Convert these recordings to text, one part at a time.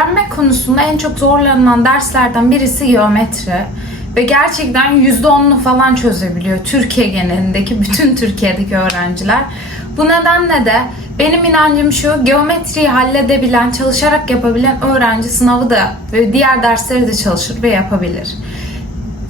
Öğrenme konusunda en çok zorlanılan derslerden birisi geometri. Ve gerçekten %10'unu falan çözebiliyor Türkiye genelindeki, bütün Türkiye'deki öğrenciler. Bu nedenle de benim inancım şu, geometriyi halledebilen, çalışarak yapabilen öğrenci sınavı da ve diğer dersleri de çalışır ve yapabilir.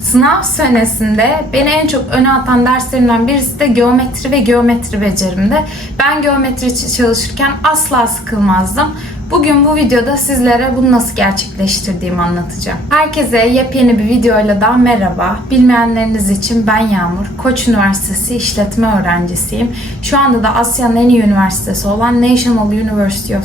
Sınav senesinde beni en çok öne atan derslerimden birisi de geometri ve geometri becerimde. Ben geometri çalışırken asla sıkılmazdım. Bugün bu videoda sizlere bunu nasıl gerçekleştirdiğimi anlatacağım. Herkese yepyeni bir videoyla daha merhaba. Bilmeyenleriniz için ben Yağmur. Koç Üniversitesi işletme öğrencisiyim. Şu anda da Asya'nın en iyi üniversitesi olan National University of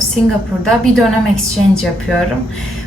Singapore'da bir dönem exchange yapıyorum.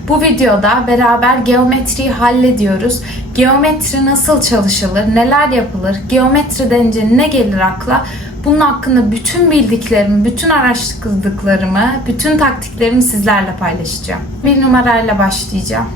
Bu videoda beraber geometriyi hallediyoruz. Geometri nasıl çalışılır, neler yapılır, geometri denince ne gelir akla bunun hakkında bütün bildiklerimi, bütün araştırdıklarımı, bütün taktiklerimi sizlerle paylaşacağım. Bir numarayla başlayacağım.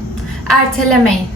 Ertelemeyin.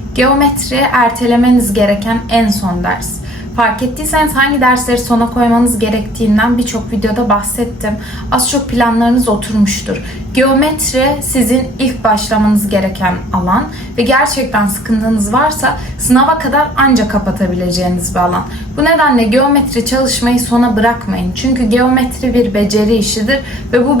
Geometri ertelemeniz gereken en son ders. Fark ettiyseniz hangi dersleri sona koymanız gerektiğinden birçok videoda bahsettim. Az çok planlarınız oturmuştur. Geometri sizin ilk başlamanız gereken alan ve gerçekten sıkıntınız varsa sınava kadar anca kapatabileceğiniz bir alan. Bu nedenle geometri çalışmayı sona bırakmayın. Çünkü geometri bir beceri işidir ve bu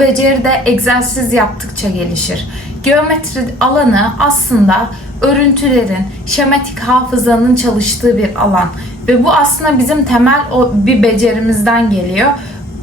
beceri de egzersiz yaptıkça gelişir. Geometri alanı aslında örüntülerin, şematik hafızanın çalıştığı bir alan. Ve bu aslında bizim temel o bir becerimizden geliyor.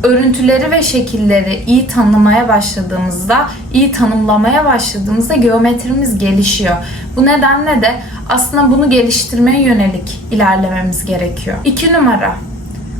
Örüntüleri ve şekilleri iyi tanımaya başladığımızda, iyi tanımlamaya başladığımızda geometrimiz gelişiyor. Bu nedenle de aslında bunu geliştirmeye yönelik ilerlememiz gerekiyor. İki numara.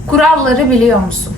Kuralları biliyor musun?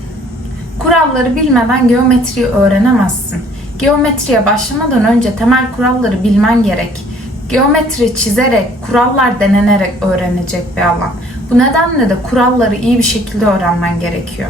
Kuralları bilmeden geometriyi öğrenemezsin. Geometriye başlamadan önce temel kuralları bilmen gerek. Geometri çizerek, kurallar denenerek öğrenecek bir alan. Bu nedenle de kuralları iyi bir şekilde öğrenmen gerekiyor.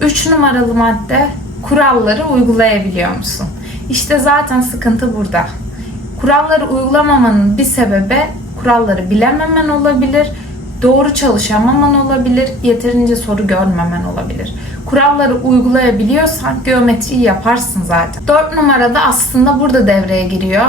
3 numaralı madde kuralları uygulayabiliyor musun? İşte zaten sıkıntı burada. Kuralları uygulamamanın bir sebebi kuralları bilememen olabilir, doğru çalışamaman olabilir, yeterince soru görmemen olabilir. Kuralları uygulayabiliyorsan geometriyi yaparsın zaten. 4 numarada aslında burada devreye giriyor.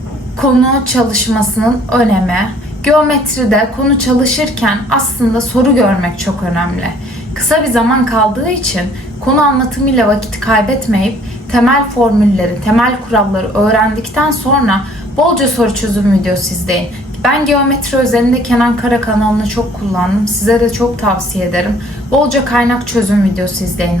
Konu çalışmasının önemi. Geometride konu çalışırken aslında soru görmek çok önemli. Kısa bir zaman kaldığı için konu anlatımıyla vakit kaybetmeyip temel formülleri, temel kuralları öğrendikten sonra bolca soru çözüm videosu izleyin. Ben geometri özelinde Kenan Kara kanalını çok kullandım. Size de çok tavsiye ederim. Bolca kaynak çözüm videosu izleyin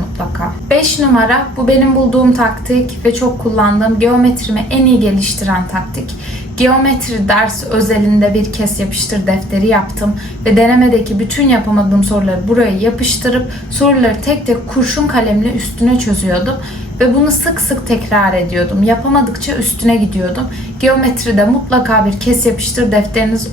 mutlaka. 5 numara bu benim bulduğum taktik ve çok kullandığım geometrimi en iyi geliştiren taktik. Geometri ders özelinde bir kes yapıştır defteri yaptım ve denemedeki bütün yapamadığım soruları buraya yapıştırıp soruları tek tek kurşun kalemle üstüne çözüyordum ve bunu sık sık tekrar ediyordum. Yapamadıkça üstüne gidiyordum. Geometride mutlaka bir kes yapıştır defteriniz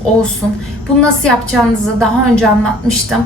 olsun. Bunu nasıl yapacağınızı daha önce anlatmıştım.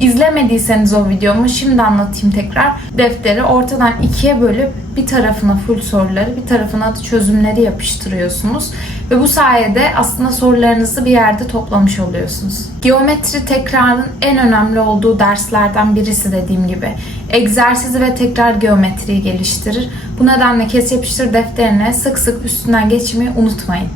İzlemediyseniz o videomu şimdi anlatayım tekrar. Defteri ortadan ikiye bölüp bir tarafına full soruları, bir tarafına da çözümleri yapıştırıyorsunuz. Ve bu sayede aslında sorularınızı bir yerde toplamış oluyorsunuz. Geometri tekrarın en önemli olduğu derslerden birisi dediğim gibi. Egzersizi ve tekrar geometriyi geliştirir. Bu nedenle kes yapıştır defterine sık sık üstünden geçmeyi unutmayın.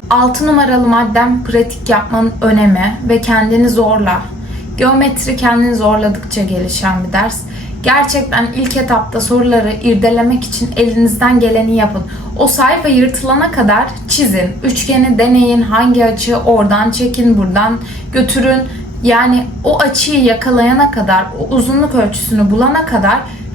6 numaralı maddem pratik yapmanın önemi ve kendini zorla. Geometri kendini zorladıkça gelişen bir ders. Gerçekten ilk etapta soruları irdelemek için elinizden geleni yapın. O sayfa yırtılana kadar çizin. Üçgeni deneyin. Hangi açı oradan çekin, buradan götürün. Yani o açıyı yakalayana kadar, o uzunluk ölçüsünü bulana kadar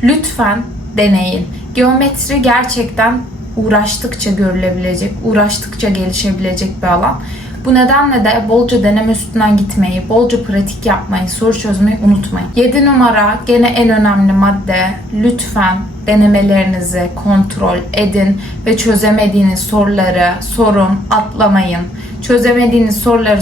lütfen deneyin. Geometri gerçekten uğraştıkça görülebilecek, uğraştıkça gelişebilecek bir alan. Bu nedenle de bolca deneme üstünden gitmeyi, bolca pratik yapmayı, soru çözmeyi unutmayın. 7 numara gene en önemli madde. Lütfen denemelerinizi kontrol edin ve çözemediğiniz soruları sorun, atlamayın. Çözemediğiniz soruları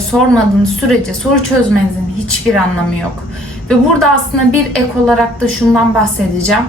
sormadığınız sürece soru çözmenizin hiçbir anlamı yok. Ve burada aslında bir ek olarak da şundan bahsedeceğim.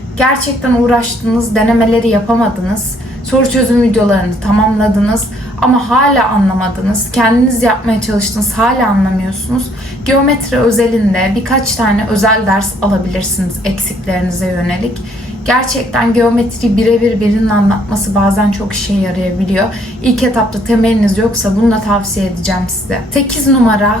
Gerçekten uğraştınız, denemeleri yapamadınız soru çözüm videolarını tamamladınız ama hala anlamadınız. Kendiniz yapmaya çalıştınız, hala anlamıyorsunuz. Geometri özelinde birkaç tane özel ders alabilirsiniz eksiklerinize yönelik. Gerçekten geometri birebir birinin anlatması bazen çok işe yarayabiliyor. İlk etapta temeliniz yoksa bunu da tavsiye edeceğim size. 8 numara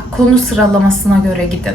konu sıralamasına göre gidin.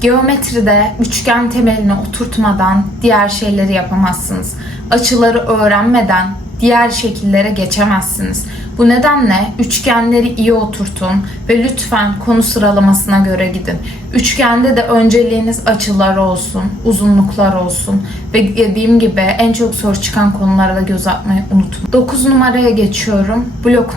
Geometride üçgen temelini oturtmadan diğer şeyleri yapamazsınız. Açıları öğrenmeden diğer şekillere geçemezsiniz. Bu nedenle üçgenleri iyi oturtun ve lütfen konu sıralamasına göre gidin. Üçgende de önceliğiniz açılar olsun, uzunluklar olsun ve dediğim gibi en çok soru çıkan konulara da göz atmayı unutmayın. 9 numaraya geçiyorum. Blok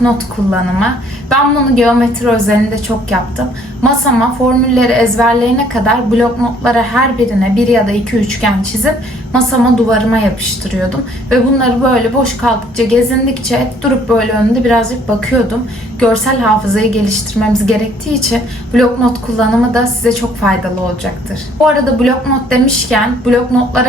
not kullanımı. Ben bunu geometri özelinde çok yaptım. Masama formülleri ezberleyene kadar blok notlara her birine bir ya da iki üçgen çizip masama duvarıma yapıştırıyordum. Ve bunları böyle boş kaldıkça gezindikçe durup böyle önünde birazcık bakıyordum. Görsel hafızayı geliştirmemiz gerektiği için blok not kullanımı da size çok faydalı olacaktır. Bu arada blok not demişken blok notlara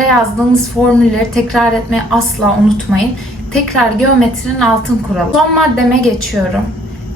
yazdığınız formülleri tekrar etmeyi asla unutmayın. Tekrar geometrinin altın kuralı. Son maddeme geçiyorum.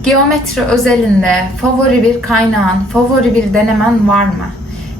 Geometri özelinde favori bir kaynağın, favori bir denemen var mı?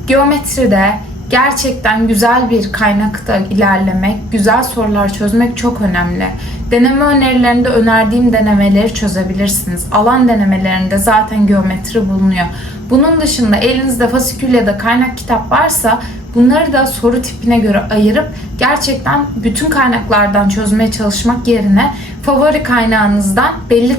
Geometride gerçekten güzel bir kaynakta ilerlemek, güzel sorular çözmek çok önemli. Deneme önerilerinde önerdiğim denemeleri çözebilirsiniz. Alan denemelerinde zaten geometri bulunuyor. Bunun dışında elinizde fasikül ya da kaynak kitap varsa bunları da soru tipine göre ayırıp gerçekten bütün kaynaklardan çözmeye çalışmak yerine favori kaynağınızdan belli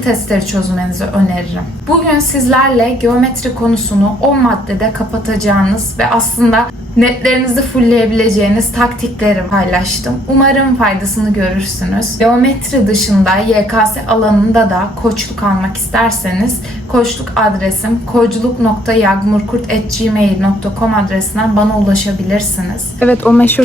testleri çözmenizi öneririm. Bugün sizlerle geometri konusunu 10 maddede kapatacağınız ve aslında netlerinizi fullleyebileceğiniz taktikleri paylaştım. Umarım faydasını görürsünüz. Geometri dışında YKS alanında da koçluk almak isterseniz koçluk adresim koculuk.yagmurkurt.gmail.com adresinden bana ulaşabilirsiniz. Evet o meşhur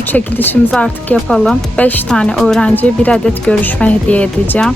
çekilişimizi artık yapalım. 5 tane öğrenciye bir adet görüşme hediye edeceğim.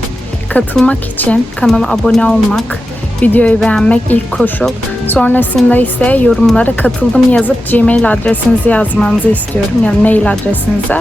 Katılmak için kanala abone olmak, videoyu beğenmek ilk koşul. Sonrasında ise yorumlara katıldım yazıp gmail adresinizi yazmanızı istiyorum. Yani mail adresinize.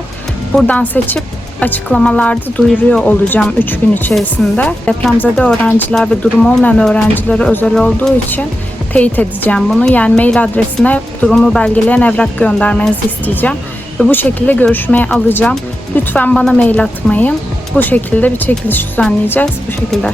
Buradan seçip açıklamalarda duyuruyor olacağım 3 gün içerisinde. Depremzede öğrenciler ve durumu olmayan öğrencilere özel olduğu için teyit edeceğim bunu. Yani mail adresine durumu belgeleyen evrak göndermenizi isteyeceğim. Ve bu şekilde görüşmeye alacağım. Lütfen bana mail atmayın. Bu şekilde bir çekiliş düzenleyeceğiz. Bu şekilde.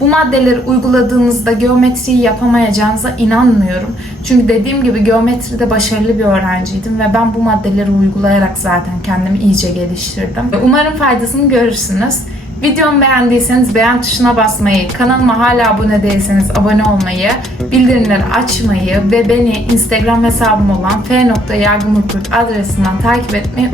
Bu maddeleri uyguladığınızda geometriyi yapamayacağınıza inanmıyorum. Çünkü dediğim gibi geometride başarılı bir öğrenciydim ve ben bu maddeleri uygulayarak zaten kendimi iyice geliştirdim. Umarım faydasını görürsünüz. Videomu beğendiyseniz beğen tuşuna basmayı, kanalıma hala abone değilseniz abone olmayı, bildirimleri açmayı ve beni Instagram hesabım olan f.yargımurkurt adresinden takip etmeyi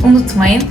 unutmayın.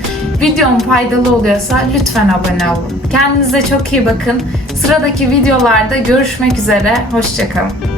Videom faydalı oluyorsa lütfen abone olun. Kendinize çok iyi bakın. Sıradaki videolarda görüşmek üzere. Hoşçakalın.